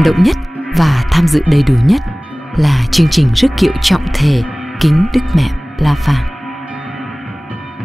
cảm động nhất và tham dự đầy đủ nhất là chương trình rước kiệu trọng thể kính Đức Mẹ La Phàng.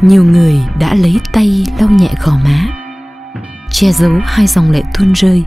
Nhiều người đã lấy tay lau nhẹ gò má, che giấu hai dòng lệ tuôn rơi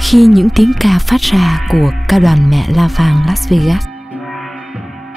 khi những tiếng ca phát ra của ca đoàn mẹ La Vàng Las Vegas.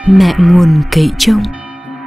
Mẹ nguồn cậy trông,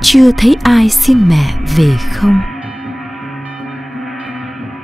chưa thấy ai xin mẹ về không.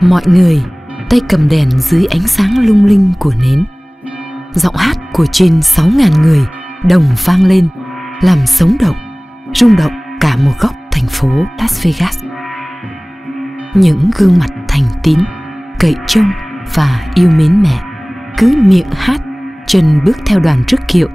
Mọi người tay cầm đèn dưới ánh sáng lung linh của nến. Giọng hát của trên 6.000 người đồng vang lên, làm sống động, rung động cả một góc thành phố Las Vegas. Những gương mặt thành tín, cậy trông và yêu mến mẹ cứ miệng hát chân bước theo đoàn rước kiệu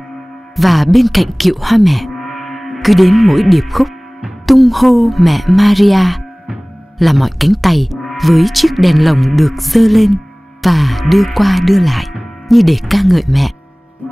và bên cạnh kiệu hoa mẹ cứ đến mỗi điệp khúc tung hô mẹ Maria là mọi cánh tay với chiếc đèn lồng được dơ lên và đưa qua đưa lại như để ca ngợi mẹ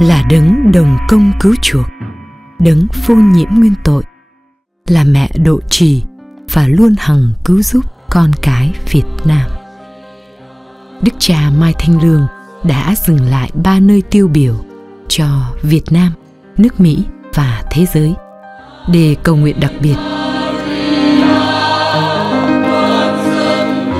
là đấng đồng công cứu chuộc đấng vô nhiễm nguyên tội là mẹ độ trì và luôn hằng cứu giúp con cái Việt Nam. Đức cha Mai Thanh Lương đã dừng lại ba nơi tiêu biểu cho Việt Nam, nước Mỹ và thế giới để cầu nguyện đặc biệt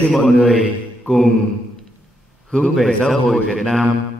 xin mọi người cùng hướng về giáo hội Việt Nam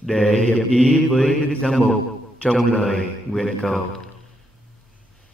để hiệp ý với Đức Giám mục trong lời nguyện cầu.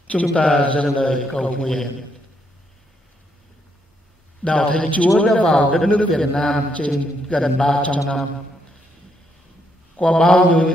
Chúng ta dâng lời cầu nguyện. Đạo Thánh Chúa đã vào đất nước Việt Nam trên gần 300 năm. Qua bao nhiêu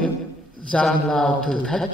gian lao thử thách,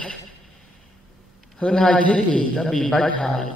hơn hai thế kỷ đã bị bách hại.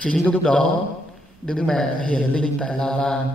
Chính lúc đó Đức Mẹ hiển linh tại La Lan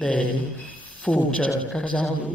để phù trợ các giáo hữu.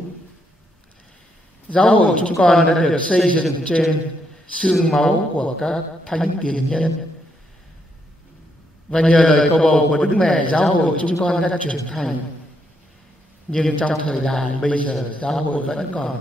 Giáo hội chúng con đã được xây dựng trên xương máu của các thánh tiền nhân. Và nhờ lời cầu bầu của Đức Mẹ, giáo hội chúng con đã trưởng thành. Nhưng trong thời đại bây giờ, giáo hội vẫn còn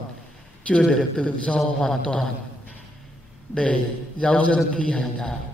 chưa được tự do hoàn toàn để giáo dân thi hành đạo.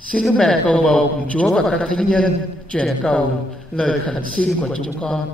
Xin Đức Mẹ cầu bầu cùng Chúa và các thánh nhân chuyển cầu lời khẩn xin của chúng con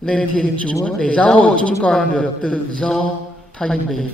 lên Thiên Chúa để giáo hội chúng con được tự do, thanh bình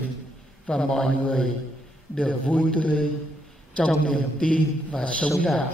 và mọi người được vui tươi trong niềm tin và sống đạo.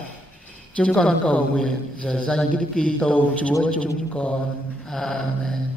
Chúng con cầu nguyện giờ danh Đức Kitô Chúa chúng con. Amen.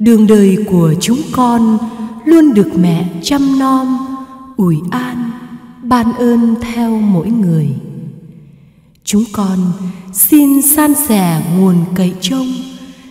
Đường đời của chúng con Luôn được mẹ chăm nom, ủi an, ban ơn theo mỗi người. Chúng con xin san sẻ nguồn cậy trông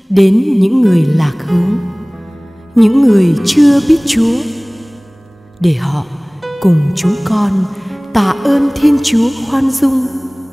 đến những người lạc hướng, những người chưa biết chúa, để họ cùng chúng con tạ ơn thiên chúa khoan dung,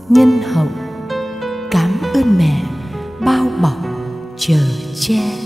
nhân hậu. Cảm ơn mẹ bao bọc, chờ che.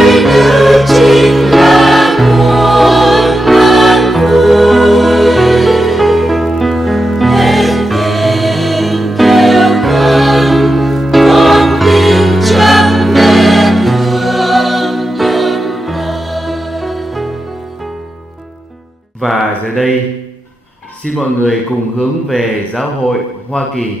Xin mọi người cùng hướng về giáo hội Hoa Kỳ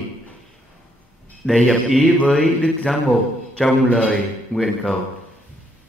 để hiệp ý với Đức Giám mục trong lời nguyện cầu.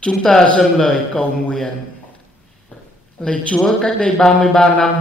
Chúng ta dâng lời cầu nguyện. Lạy Chúa, cách đây 33 năm,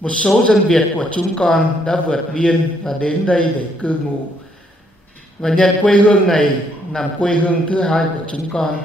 một số dân Việt của chúng con đã vượt biên và đến đây để cư ngụ và nhận quê hương này làm quê hương thứ hai của chúng con.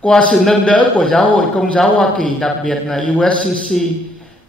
Qua sự nâng đỡ của Giáo hội Công giáo Hoa Kỳ, đặc biệt là USCC,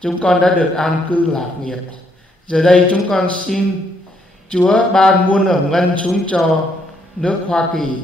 chúng con đã được an cư lạc nghiệp. Giờ đây chúng con xin chúa ban muôn ở ngân xuống cho nước hoa kỳ,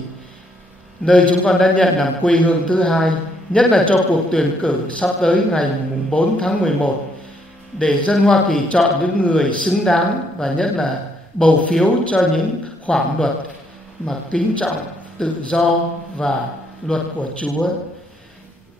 nơi chúng con đã nhận làm quê hương thứ hai, nhất là cho cuộc tuyển cử sắp tới ngày 4 tháng 11 để dân Hoa Kỳ chọn những người xứng đáng và nhất là bầu phiếu cho những khoản luật mà kính trọng tự do và luật của Chúa.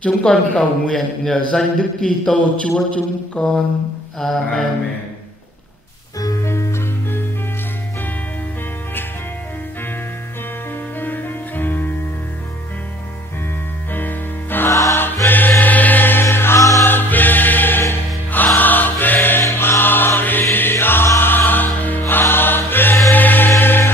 Chúng con cầu nguyện nhờ danh Đức Kitô Chúa chúng con. Amen. Amen. mẹ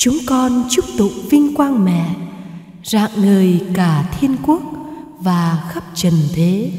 chúng con chúc tụng vinh quang mẹ, rạng ngời cả thiên quốc và khắp trần thế.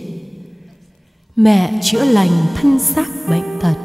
Mẹ chữa lành thân xác bệnh tật,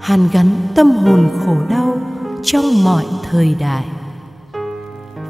hàn gắn tâm hồn khổ đau trong mọi thời đại.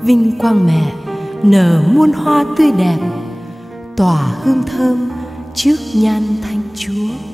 Vinh quang mẹ nở muôn hoa tươi đẹp, tỏa hương thơm trước nhan thánh chúa.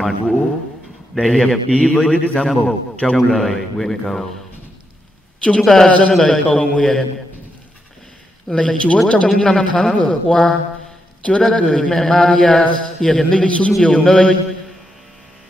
Hoàn Vũ để hiệp ý với Đức Giám mục trong lời nguyện cầu. Chúng ta dâng lời cầu nguyện. Lạy Chúa trong những năm tháng vừa qua, Chúa đã gửi mẹ Maria hiền linh xuống nhiều nơi,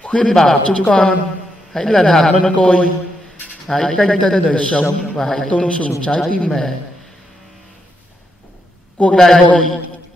khuyên bảo chúng con hãy là hạt mân côi, hãy canh tân đời sống và hãy tôn sùng trái tim mẹ. Cuộc đại hội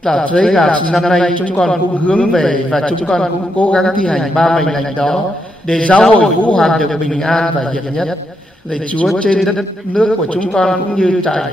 là giới gạt năm nay chúng con cũng hướng về và chúng con cũng cố gắng thi hành ba mệnh lệnh đó để giáo hội Vũ Hoàn được bình an và hiệp nhất. Lạy Chúa trên đất nước của chúng con cũng như tại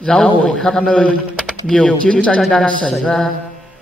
giáo hội khắp nơi, nhiều chiến tranh đang xảy ra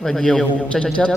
và nhiều vụ tranh chấp.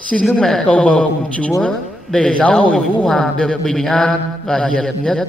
Xin Đức Mẹ cầu bầu cùng Chúa để giáo hội Vũ Hoàng được bình an và hiệp nhất.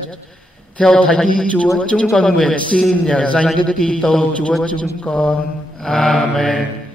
Theo Thánh ý Chúa, chúng con nguyện xin nhờ danh Đức Kitô Chúa chúng con. Amen.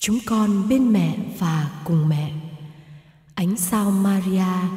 Chúng con bên mẹ và cùng mẹ. Ánh sao Maria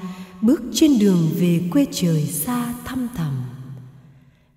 bước trên đường về quê trời xa thăm thẳm.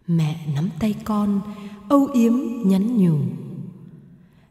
Mẹ nắm tay con, âu yếm nhắn nhủ.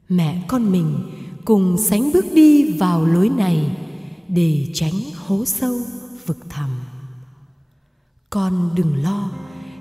Mẹ con mình cùng sánh bước đi vào lối này để tránh hố sâu vực thẳm. Con đừng lo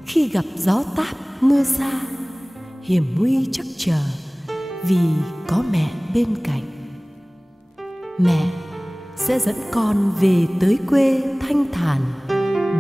khi gặp gió táp mưa xa, hiểm nguy chắc chờ vì có mẹ bên cạnh. Mẹ sẽ dẫn con về tới quê thanh thản,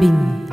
bình